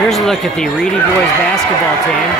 Here's a look at the Ready boys basketball team.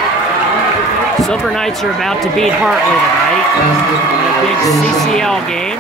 Silver Knights are about to beat Hartley tonight in a big CCL game.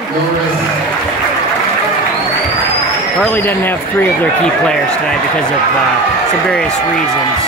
Hartley doesn't have three of their key players tonight because of uh, some various reasons.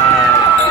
Uh,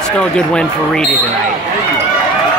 still a good win for Ready tonight.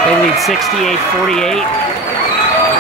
They lead 68-48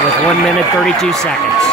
with 1 minute 32 seconds.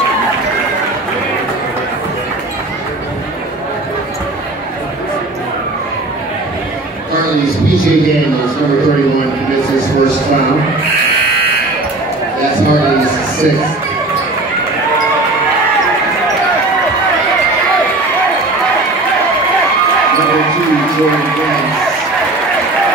Hartley's PJ Daniels, number 31, commits his first foul. That's Hartley's sixth. Number two, Jordan Grants.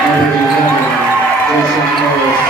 Number 11, Jason Morris.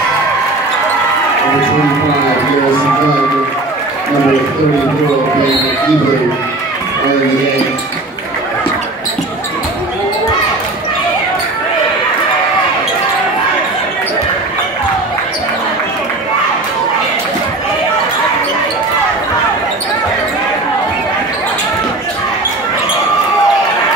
Number 25, Garrison Gardner. Number 34,